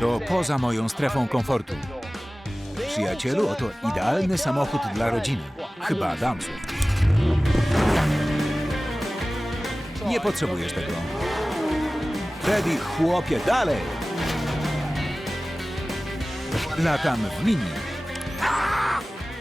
To poza moją strefą komfortu. Przyjacielu, oto idealny samochód dla rodziny. Chyba Adamsów. Nie potrzebujesz tego. Freddy, chłopie, dalej! Latam w mini.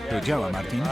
To działa, Martin.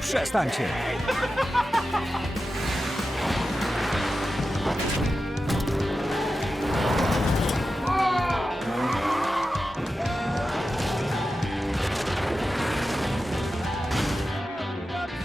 Przestańcie!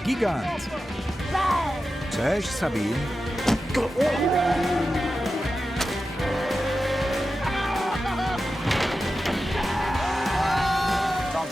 Gigant! Cześć, Sabine.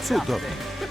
Cudownie.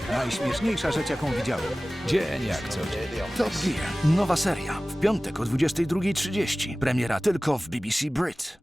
Najśmieszniejsza rzecz, jaką widziałem. Dzień jak co dzień. Top Gear. Nowa seria. W piątek o 22.30. Premiera tylko w BBC Brit.